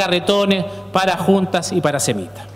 carretones, para juntas y para semitas.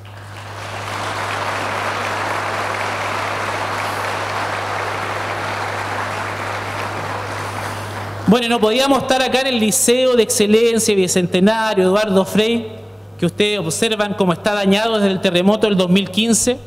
Bueno, no podíamos estar acá en el Liceo de Excelencia Bicentenario Eduardo Frey, que ustedes observan cómo está dañado desde el terremoto del 2015,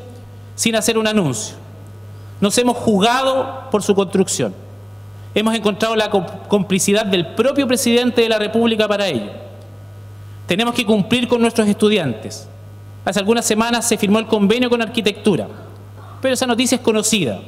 sin hacer un anuncio. Nos hemos jugado por su construcción. Hemos encontrado la complicidad del propio presidente de la República para ello. Tenemos que cumplir con nuestros estudiantes. Hace algunas semanas se firmó el convenio con arquitectura, pero esa noticia es conocida.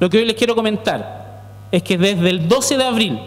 Lo que hoy les quiero comentar es que desde el 12 de abril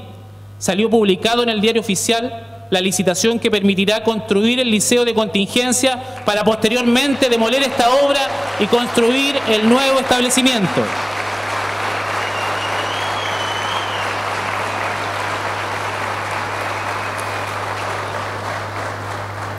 salió publicado en el diario oficial la licitación que permitirá construir el liceo de contingencia para posteriormente demoler esta obra y construir el nuevo establecimiento.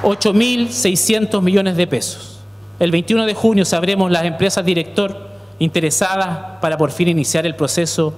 $8.600 millones de pesos. El 21 de junio sabremos las empresas director interesadas para por fin iniciar el proceso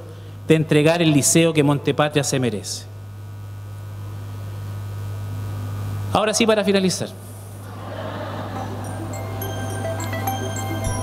de entregar el liceo que Montepatria se merece. Ahora sí, para finalizar.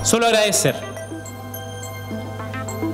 Solo agradecer.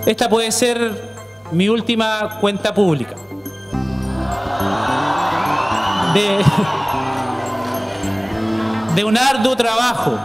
Esta puede ser mi última cuenta pública. De, de un arduo trabajo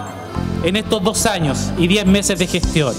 en estos dos años y diez meses de gestión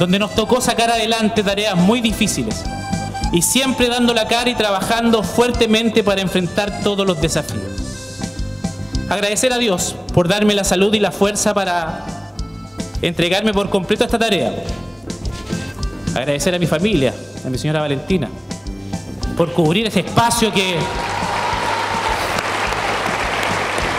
donde nos tocó sacar adelante tareas muy difíciles y siempre dando la cara y trabajando fuertemente para enfrentar todos los desafíos. Agradecer a Dios por darme la salud y la fuerza para entregarme por completo a esta tarea. Agradecer a mi familia, a mi señora Valentina, por cubrir ese espacio que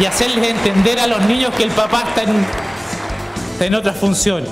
y hacerles entender a los niños que el papá está en otras funciones.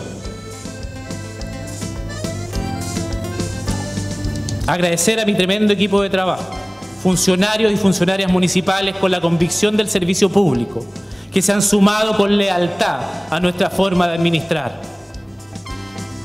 Agradecer a mi tremendo equipo de trabajo, funcionarios y funcionarias municipales con la convicción del servicio público, que se han sumado con lealtad a nuestra forma de administrar.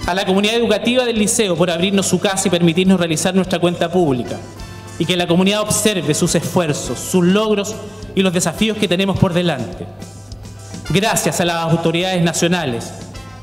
A la comunidad educativa del liceo por abrirnos su casa y permitirnos realizar nuestra cuenta pública. Y que la comunidad observe sus esfuerzos, sus logros y los desafíos que tenemos por delante gracias a las autoridades nacionales,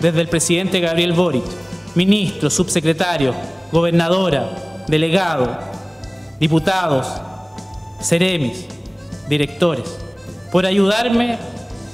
desde el presidente Gabriel Boric, ministro, subsecretario, gobernadora, delegado, diputados, seremis, directores, por ayudarme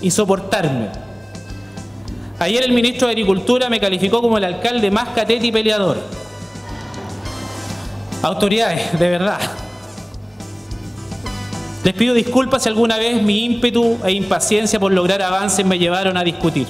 y soportarme. Ayer el ministro de Agricultura me calificó como el alcalde más catete y peleador. Autoridades, de verdad, les pido disculpas si alguna vez mi ímpetu e impaciencia por lograr avances me llevaron a discutir.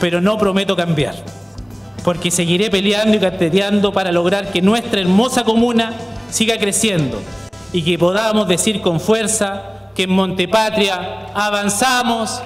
Pero no prometo cambiar, porque seguiré peleando y cateteando para lograr que nuestra hermosa comuna siga creciendo y que podamos decir con fuerza que en Montepatria avanzamos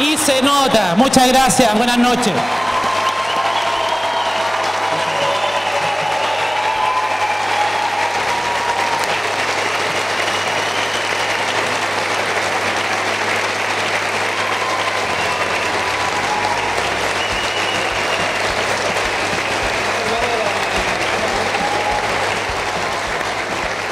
y se nota. Muchas gracias, buenas noches.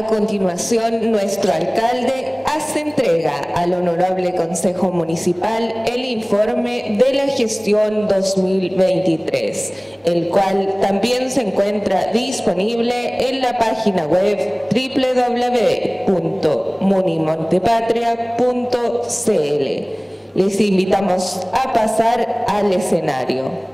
A continuación, nuestro alcalde hace entrega al Honorable Consejo Municipal el informe de la gestión 2023, el cual también se encuentra disponible en la página web www.munimontepatria.cl. Les invitamos a pasar al escenario.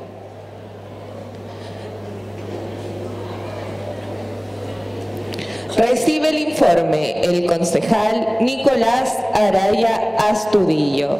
El informe el concejal Nicolás Araya Astudillo.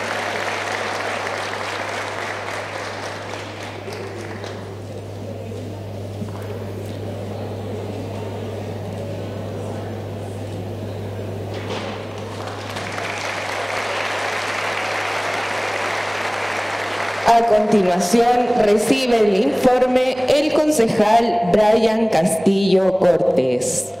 A continuación recibe el informe el concejal Brian Castillo Cortés.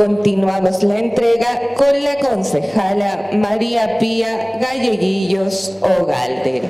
Continuamos la entrega con la concejala María Pía Galleguillos Ogalde.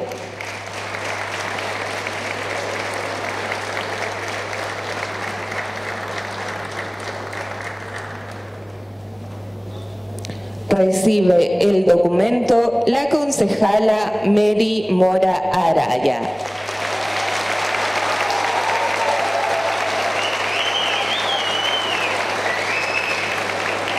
Recibe el documento la concejala Mary Mora Araya.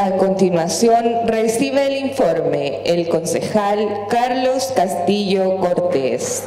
A continuación, recibe el informe el concejal Carlos Castillo Cortés.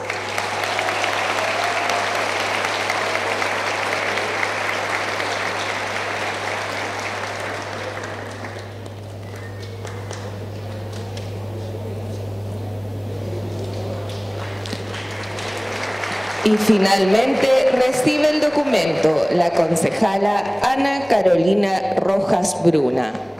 Y finalmente recibe el documento la concejala Ana Carolina Rojas Bruna.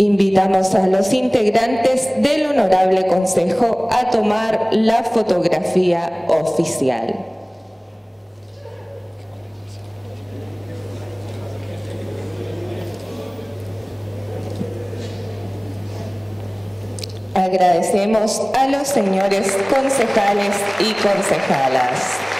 Invitamos a los integrantes del Honorable Consejo a tomar la fotografía oficial. Agradecemos a los señores concejales y concejalas.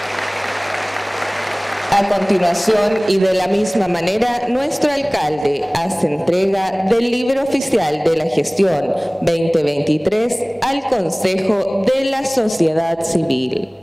A continuación y de la misma manera, nuestro alcalde hace entrega del libro oficial de la gestión 2023 al Consejo de la Sociedad Civil.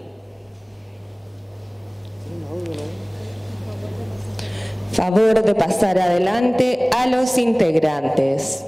Favor de pasar adelante a los integrantes.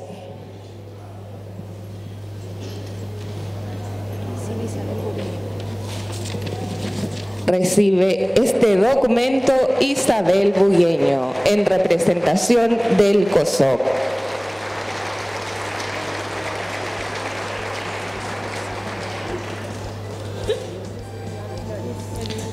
Recibe este documento Isabel Bugueño en representación del COSOC.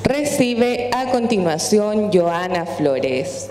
Recibe a continuación Joana Flores.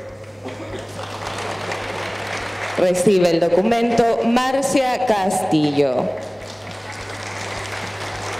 Recibe el documento Marcia Castillo.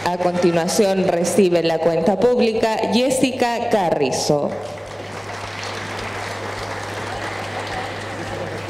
A continuación recibe la cuenta pública Jessica Carrizo.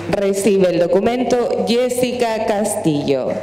Recibe el documento Jessica Castillo.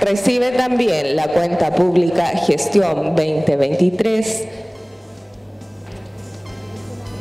Recibe también la cuenta pública Gestión 2023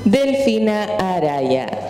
Delfina Araya.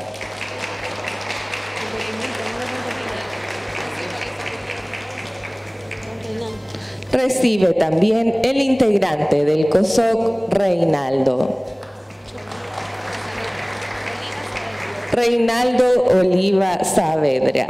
Recibe también el integrante del COSOC, Reinaldo. Reinaldo Oliva Saavedra.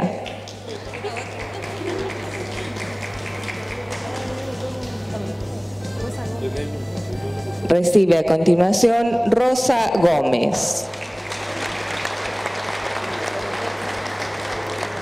Recibe a continuación Rosa Gómez.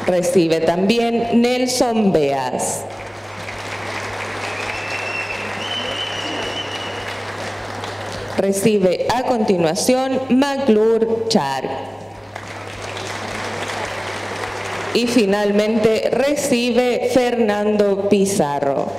Recibe también Nelson Beas. Recibe a continuación McClure Char. Y finalmente recibe Fernando Pizarro.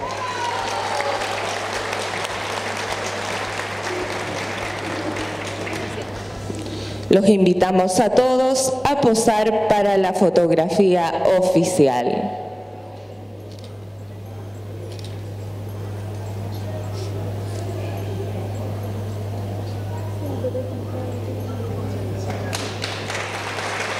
Los invitamos a todos a posar para la fotografía oficial.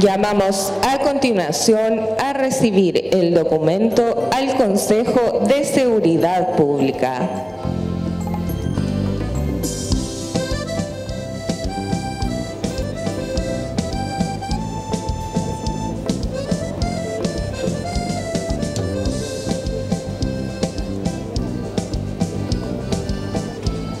Llamamos a continuación a recibir el documento al Consejo de Seguridad Pública.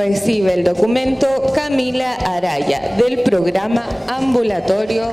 Recibe el documento Camila Araya del programa Ambulatorio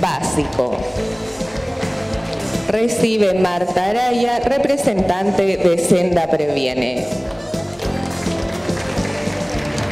Básico. Recibe Marta Araya, representante de Senda Previene.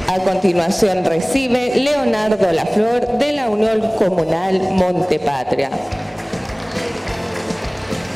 A continuación recibe Leonardo Laflor de la Unión Comunal Montepatria.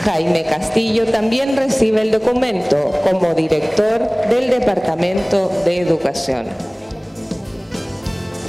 Jaime Castillo también recibe el documento como director del Departamento de Educación.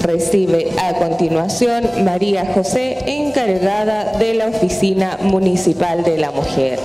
Recibe a continuación María José, encargada de la Oficina Municipal de la Mujer.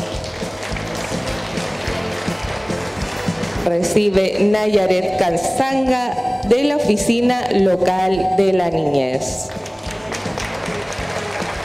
Recibe Nayaret Calzanga de la Oficina Local de la Niñez.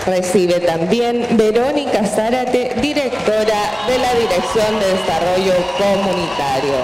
Recibe también Verónica Zárate, directora de la Dirección de Desarrollo Comunitario.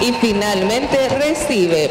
Y finalmente recibe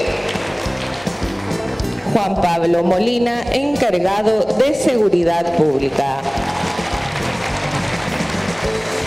Juan Pablo Molina, encargado de Seguridad Pública.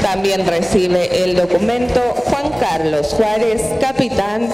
También recibe el documento Juan Carlos Juárez, capitán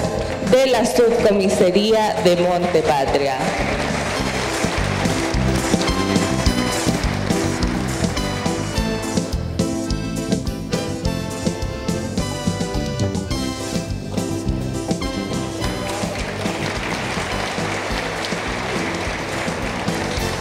de la subcomisaría de Montepatria.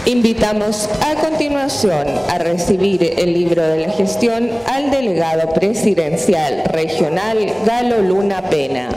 Invitamos a continuación a recibir el libro de la gestión al delegado presidencial regional Galo Luna Pena.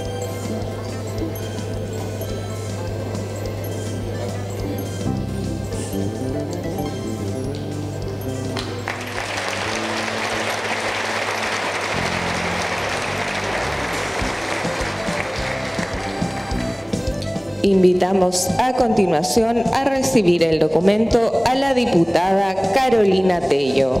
Invitamos a continuación a recibir el documento a la diputada Carolina Tello.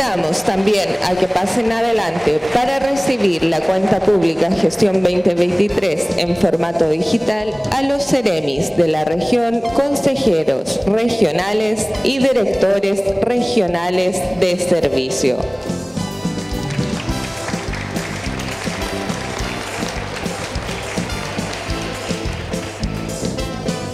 Invitamos también a que pasen adelante para recibir la cuenta pública Gestión 2023 en formato digital a los CEREMIS de la región, consejeros regionales y directores regionales de servicio.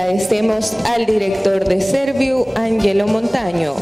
Agradecemos al director de Serviu, Angelo Montaño,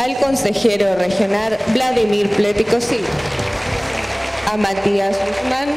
al consejero regional Vladimir Pleticosí, a Matías Guzmán,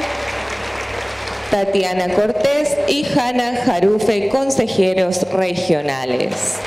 Tatiana Cortés y Hanna Jarufe, consejeros regionales.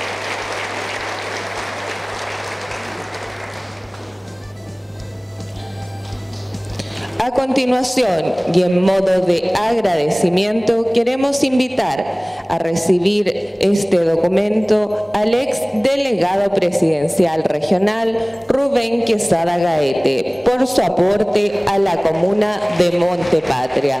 A continuación, y en modo de agradecimiento, queremos invitar a recibir este documento al ex delegado presidencial regional Rubén Quesada Gaete por su aporte a la comuna de Montepatria.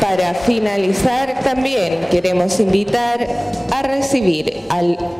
Para finalizar, también queremos invitar a recibir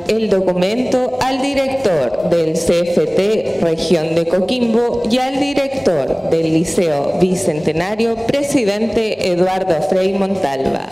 el documento al director del CFT Región de Coquimbo y al director del Liceo Bicentenario, presidente Eduardo Frei Montalva.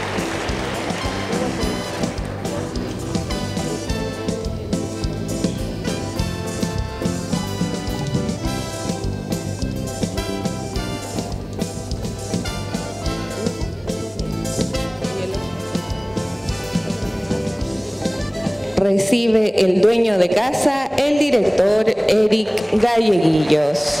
Recibe el dueño de casa, el director Eric Galleguillos.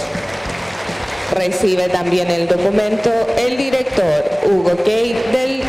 Recibe también el documento el director Hugo Key del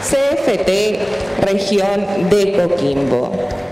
CFT Región de Coquimbo.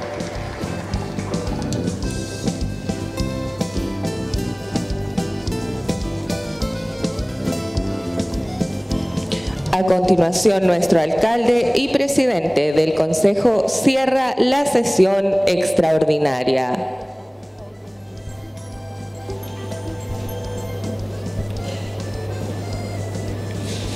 A continuación, nuestro alcalde y presidente del Consejo cierra la sesión extraordinaria.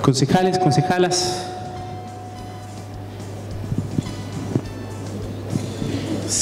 Concejales, concejalas,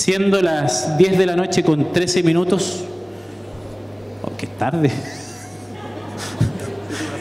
siendo las 10 de la noche con 13 minutos, oh, qué tarde,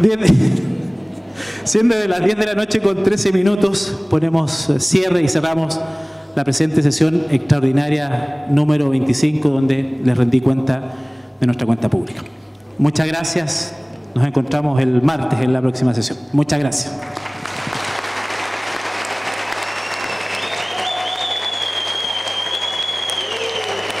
siendo de las 10 de la noche con 13 minutos, ponemos cierre y cerramos la presente sesión extraordinaria número 25, donde les rendí cuenta de nuestra cuenta pública. Muchas gracias, nos encontramos el martes en la próxima sesión. Muchas gracias.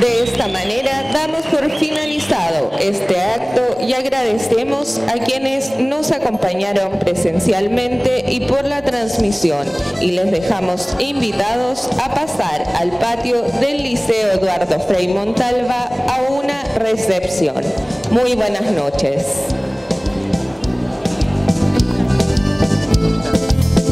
De esta manera damos por finalizado este acto y agradecemos a quienes nos acompañaron presencialmente y por la transmisión y les dejamos invitados a pasar al patio del Liceo Eduardo Frei Montalva a una recepción. Muy buenas noches.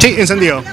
Sí, encendido.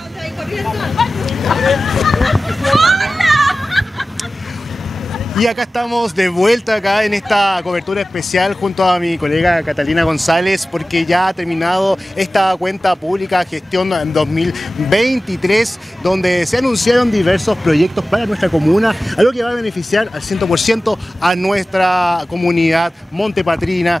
Y acá estamos de vuelta acá en esta cobertura especial junto a mi colega Catalina González porque ya ha terminado esta cuenta pública gestión 2023 donde se anunciaron diversos proyectos para nuestra comuna, algo que va a beneficiar al 100% a nuestra comunidad montepatrina.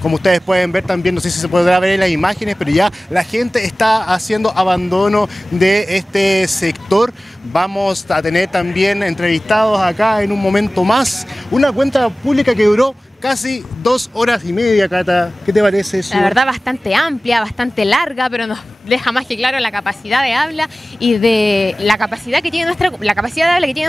Como ustedes pueden ver también, no sé si se podrá ver en las imágenes, pero ya la gente está haciendo abandono de este sector. Vamos a tener también entrevistados acá en un momento más una cuenta pública que duró casi dos horas y media, Cata. ¿Qué te parece eso? La verdad, bastante amplia, bastante larga, pero nos deja más que claro la capacidad de habla y de la capacidad que tiene nuestra, la capacidad de habla que tiene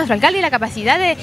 nuestro alcalde y la capacidad de,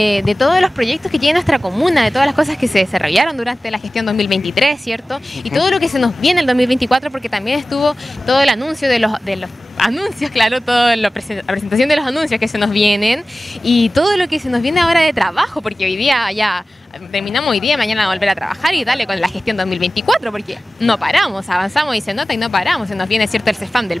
de, todos los proyectos que tiene nuestra comuna, de todas las cosas que se desarrollaron durante la gestión 2023, ¿cierto? Y todo lo que se nos viene el 2024, porque también estuvo todo el anuncio de los, de los anuncios, claro, toda la presentación de los anuncios que se nos vienen y todo lo que se nos viene ahora de trabajo, porque hoy día ya terminamos hoy día, mañana volver a trabajar y dale con la gestión 2024, porque no paramos, avanzamos y se nota y no paramos. Se nos viene, ¿cierto?, el CEFAM del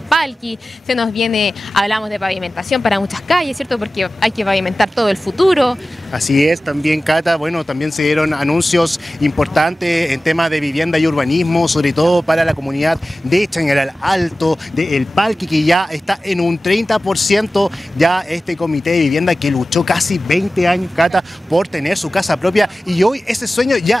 Palqui, se nos viene, hablamos de pavimentación para muchas calles, ¿cierto?, porque hay que pavimentar todo el futuro. Así es, también Cata, bueno, también se dieron anuncios importantes en temas de vivienda y urbanismo, sobre todo para la comunidad de Chañaral Alto, de El Parque, que ya está en un 30% ya este comité de vivienda que luchó casi 20 años, Cata, por tener su casa propia y hoy ese sueño ya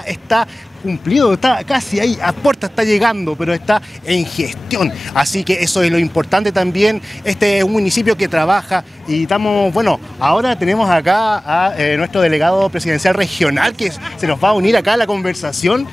está cumplido, está casi ahí, a puerta está llegando, pero está en gestión. Así que eso es lo importante también. Este es un municipio que trabaja y estamos, bueno, ahora tenemos acá a eh, nuestro delegado presidencial regional que se nos va a unir acá a la conversación.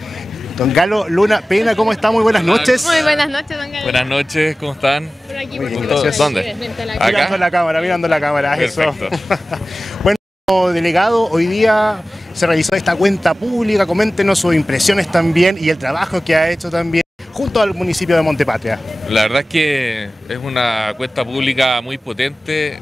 Don Galo Luna Pena, ¿cómo está? Muy buenas noches. Muy buenas noches, don Galo. Buenas noches, ¿cómo están? Por aquí, por gracias. ¿Dónde? Acá. Mirando la cámara, mirando la cámara, Perfecto. eso. bueno, delegado, hoy día se realizó esta cuenta pública, coméntenos sus impresiones también y el trabajo que ha hecho también junto al municipio de Montepatria. La verdad es que es una cuenta pública muy potente.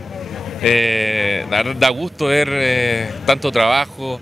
Eh, da, gusto ver eh, tanto trabajo,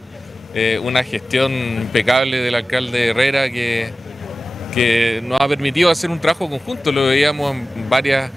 eh, una gestión impecable del alcalde Herrera que, que nos ha permitido hacer un trabajo conjunto. Lo veíamos en varias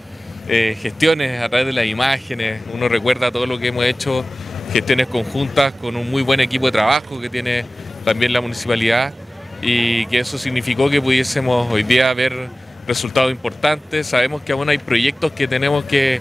eh, gestiones a través de las imágenes. Uno recuerda todo lo que hemos hecho, gestiones conjuntas con un muy buen equipo de trabajo que tiene también la municipalidad y que eso significó que pudiésemos hoy día ver resultados importantes. Sabemos que aún hay proyectos que tenemos que,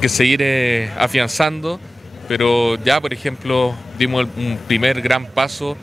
que seguir eh, afianzando, pero ya, por ejemplo, dimos un primer gran paso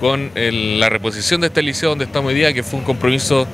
con el- la reposición de este liceo donde estamos hoy día, que fue un compromiso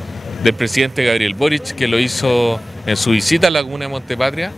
del presidente Gabriel Boric, que lo hizo en su visita a la comuna de Montepatria.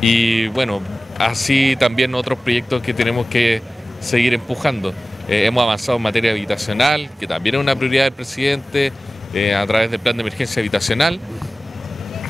Y bueno, así también otros proyectos que tenemos que seguir empujando. Eh, hemos avanzado en materia habitacional, que también es una prioridad del presidente, eh, a través del plan de emergencia habitacional.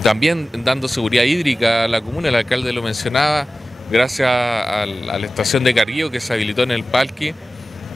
También dando seguridad hídrica a la comuna, el alcalde lo mencionaba, gracias a, la estación de carguío que se habilitó en el Palqui,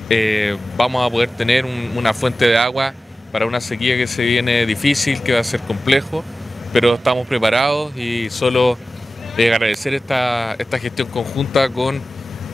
eh, vamos a poder tener un- una fuente de agua para una sequía que se viene difícil, que va a ser complejo, pero estamos preparados y solo eh, agradecer esta, esta gestión conjunta con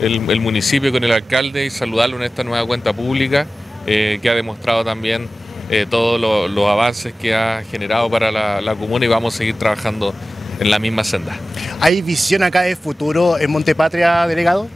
el, el municipio, con el alcalde y saludarlo en esta nueva cuenta pública eh, que ha demostrado también eh, todos lo- los avances que ha generado para la, la comuna y vamos a seguir trabajando en la misma senda. ¿Hay visión acá de futuro en Montepatria, delegado?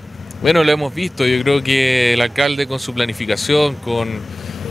Bueno, lo hemos visto. Yo creo que el alcalde con su planificación, con,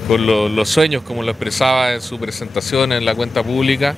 con lo- los sueños, como lo expresaba en su presentación en la cuenta pública,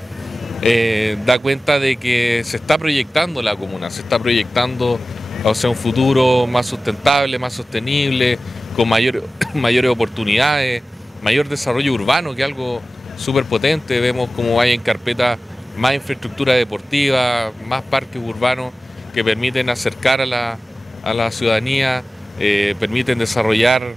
eh, da cuenta de que se está proyectando la comuna, se está proyectando hacia un futuro más sustentable, más sostenible, con mayor- mayores oportunidades, mayor desarrollo urbano, que es algo súper potente. Vemos cómo hay en carpeta más infraestructura deportiva, más parques urbanos que permiten acercar a la, a la ciudadanía, eh, permiten desarrollar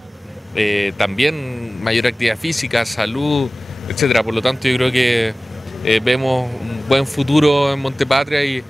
eh, también mayor actividad física, salud, etcétera. Por lo tanto, yo creo que eh, vemos un buen futuro en Montepatria y,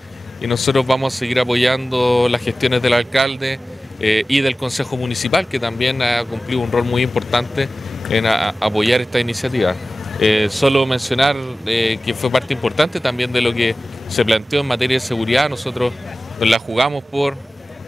nosotros vamos a seguir apoyando las gestiones del alcalde eh, y del Consejo Municipal, que también ha cumplido un rol muy importante en apoyar esta iniciativa. Eh, solo mencionar que fue parte importante también de lo que se planteó en materia de seguridad. Nosotros la jugamos por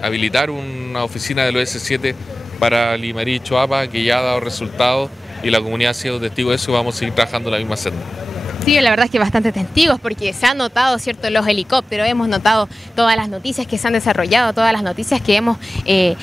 habilitar una oficina del OS7 para Limarí y Choapa, que ya ha dado resultados y la comunidad ha sido testigo de eso y vamos a seguir trabajando en la misma senda. Sí, la verdad es que bastante testigos porque se han notado, ¿cierto?, los helicópteros, hemos notado todas las noticias que se han desarrollado, todas las noticias que hemos, eh,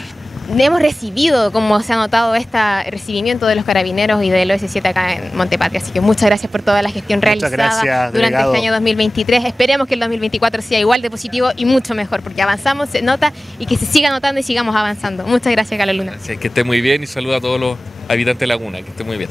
hemos recibido, como se ha notado este recibimiento de los carabineros y del OS7 acá en Montepatria. Así que muchas gracias por toda la gestión Muchas realizada gracias, durante delegado. este año 2023. Esperemos que el 2024 sea igual de positivo y mucho mejor porque avanzamos, se nota y que se siga notando y sigamos avanzando. Muchas gracias, Carlos Luna. Que esté muy bien y saluda a todos los habitantes de Laguna, que esté muy bien.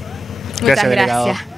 Muchas Gracias, delegado. gracias.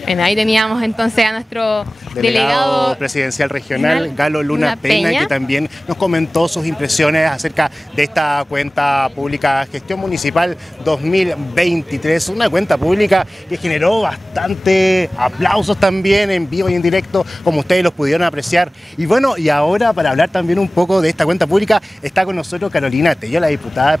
Bueno, ahí teníamos entonces a nuestro Delegado, delegado presidencial regional, Galo Luna, Luna Peña, Peña. que también nos comentó sus impresiones acerca de esta cuenta pública Gestión Municipal 2023. Una cuenta pública que generó bastante aplausos también en vivo y en directo, como ustedes los pudieron apreciar. Y bueno, y ahora para hablar también un poco de esta cuenta pública, está con nosotros Carolina Tello, la diputada del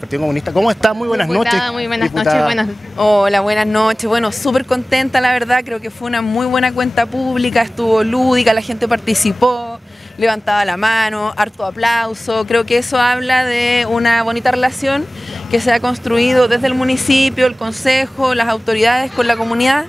Partido Comunista. ¿Cómo está? Muy buenas Diputada, noches. Muy buenas diputada. noches, buenas Hola, buenas noches. Bueno, súper contenta, la verdad. Creo que fue una muy buena cuenta pública, estuvo lúdica, la gente participó, levantaba la mano, harto aplauso. Creo que eso habla de una bonita relación que se ha construido desde el municipio, el consejo, las autoridades con la comunidad.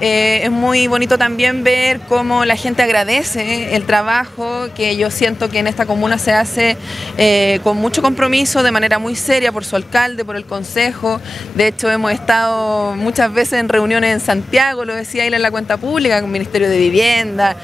Eh, es muy bonito también ver cómo la gente agradece el trabajo que yo siento que en esta comuna se hace eh, con mucho compromiso, de manera muy seria por su alcalde, por el consejo. De hecho, hemos estado muchas veces en reuniones en Santiago, lo decía él en la cuenta pública, con el Ministerio de Vivienda,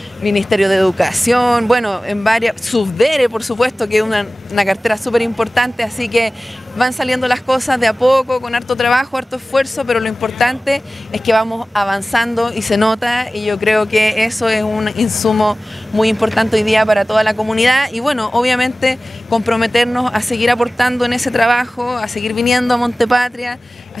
Ministerio de Educación, bueno, en varias, Subdere, por supuesto, que es una, una cartera súper importante, así que van saliendo las cosas de a poco, con harto trabajo, harto esfuerzo, pero lo importante es que vamos avanzando y se nota, y yo creo que eso es un insumo muy importante hoy día para toda la comunidad, y bueno, obviamente comprometernos a seguir aportando en ese trabajo, a seguir viniendo a Montepatria, a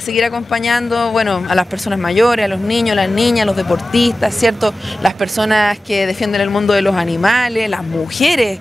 seguir acompañando, bueno, a las personas mayores, a los niños, las niñas, los deportistas, ¿cierto? Las personas que defienden el mundo de los animales, las mujeres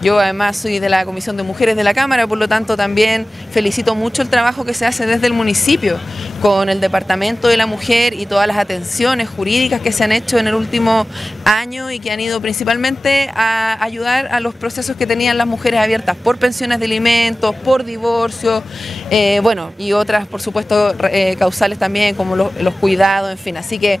yo además soy de la Comisión de Mujeres de la Cámara, por lo tanto también felicito mucho el trabajo que se hace desde el municipio con el Departamento de la Mujer y todas las atenciones jurídicas que se han hecho en el último año y que han ido principalmente a ayudar a los procesos que tenían las mujeres abiertas por pensiones de alimentos, por divorcio, eh, bueno, y otras por supuesto eh, causales también como los, los cuidados, en fin. Así que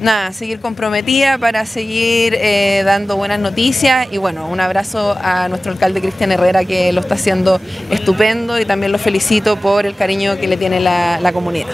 nada, seguir comprometida para seguir eh, dando buenas noticias y bueno, un abrazo a nuestro alcalde Cristian Herrera que lo está haciendo estupendo y también lo felicito por el cariño que le tiene la, comunidad.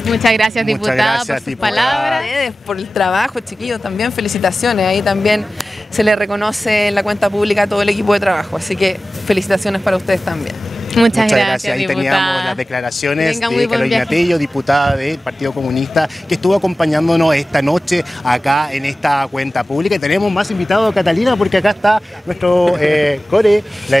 Muchas gracias, diputada, por sus palabras. Por el trabajo, chiquillos, también felicitaciones. Ahí también se le reconoce en la cuenta pública a todo el equipo de trabajo, así que felicitaciones para ustedes también. Muchas, gracias. Ahí teníamos las declaraciones de Carolina Tello, diputada del Partido Comunista, que estuvo acompañándonos esta noche acá en esta cuenta pública. Y tenemos más invitados, Catalina, porque acá está nuestro eh, core, la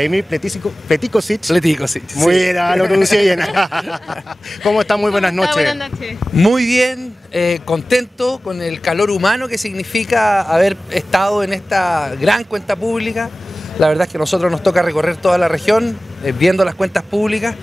Emi Pleticosic. Pleticosic. Muy bien, lo pronuncié bien. ¿Cómo está? Muy buenas noches. Buenas noches. Muy bien, eh, contento con el calor humano que significa haber estado en esta gran cuenta pública. La verdad es que a nosotros nos toca recorrer toda la región eh, viendo las cuentas públicas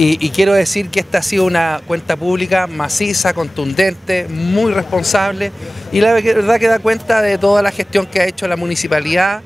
y, quiero decir que esta ha sido una cuenta pública maciza, contundente, muy responsable y la verdad que da cuenta de toda la gestión que ha hecho la municipalidad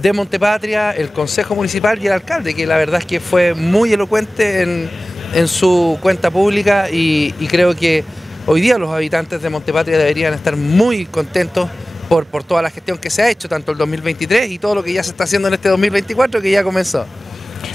de Montepatria, el Consejo Municipal y el alcalde, que la verdad es que fue muy elocuente en, su cuenta pública y, y creo que hoy día los habitantes de Montepatria deberían estar muy contentos por, por toda la gestión que se ha hecho, tanto el 2023 y todo lo que ya se está haciendo en este 2024 que ya comenzó.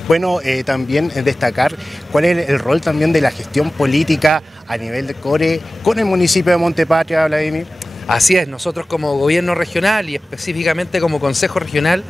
Bueno, eh, también destacar cuál es el rol también de la gestión política a nivel de CORE con el municipio de Montepatria, Vladimir. Así es, nosotros como gobierno regional y específicamente como consejo regional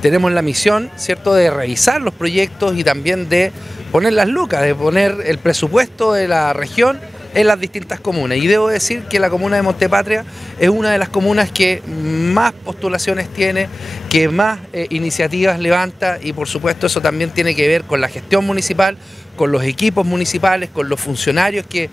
tenemos la misión, ¿cierto?, de revisar los proyectos y también de poner las lucas, de poner el presupuesto de la región en las distintas comunas. Y debo decir que la comuna de Montepatria es una de las comunas que más postulaciones tiene, que más eh, iniciativas levanta y por supuesto eso también tiene que ver con la gestión municipal, con los equipos municipales, con los funcionarios que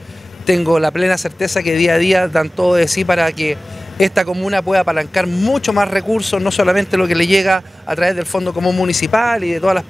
tengo la plena certeza que día a día dan todo de sí para que esta comuna pueda apalancar mucho más recursos, no solamente lo que le llega a través del Fondo Común Municipal y de todas las,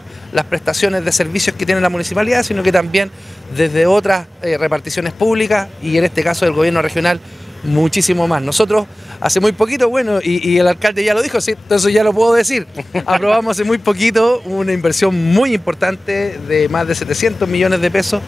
prestaciones de servicios que tiene la municipalidad, sino que también desde otras eh, reparticiones públicas y en este caso del gobierno regional muchísimo más. Nosotros hace muy poquito, bueno, y, el alcalde ya lo dijo, sí, entonces ya lo puedo decir, aprobamos hace muy poquito una inversión muy importante de más de 700 millones de pesos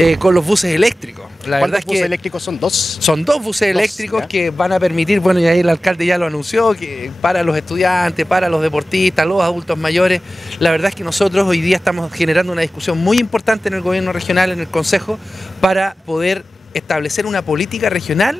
eh, con los buses eléctricos. La verdad es buses eléctricos son dos? Son dos buses eléctricos que van a permitir, bueno, y ahí el alcalde ya lo anunció, que para los estudiantes, para los deportistas, los adultos mayores, la verdad es que nosotros hoy día estamos generando una discusión muy importante en el gobierno regional, en el Consejo, para poder establecer una política regional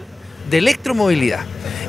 de electromovilidad.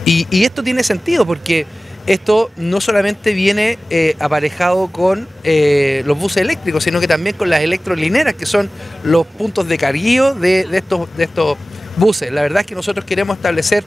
Y, esto tiene sentido porque esto no solamente viene eh, aparejado con eh, los buses eléctricos, sino que también con las electrolineras, que son los puntos de carguío de, estos, buses. La verdad es que nosotros queremos establecer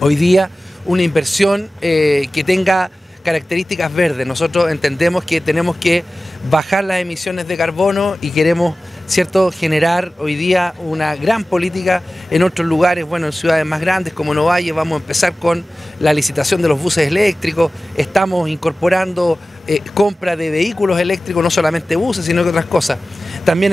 hoy día una inversión eh, que tenga características verdes. Nosotros entendemos que tenemos que bajar las emisiones de carbono y queremos ¿cierto? generar hoy día una gran política en otros lugares, bueno, en ciudades más grandes como Novalle, vamos a empezar con la licitación de los buses eléctricos, estamos incorporando eh, compra de vehículos eléctricos, no solamente buses, sino que otras cosas. También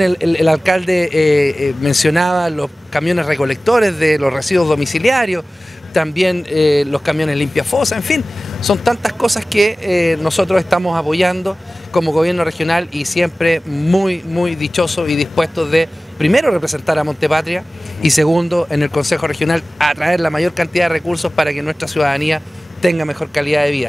el, alcalde eh, eh, mencionaba los camiones recolectores de los residuos domiciliarios, también los camiones limpia fosa, en fin, son tantas cosas que nosotros estamos apoyando como gobierno regional y siempre muy, muy dichoso y dispuesto de primero, representar a Montepatria y segundo, en el Consejo Regional, atraer la mayor cantidad de recursos para que nuestra ciudadanía tenga mejor calidad de vida.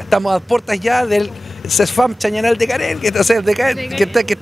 Estamos a puertas ya del CESFAM Chañaral de Carén, que, sea, de, que, que, que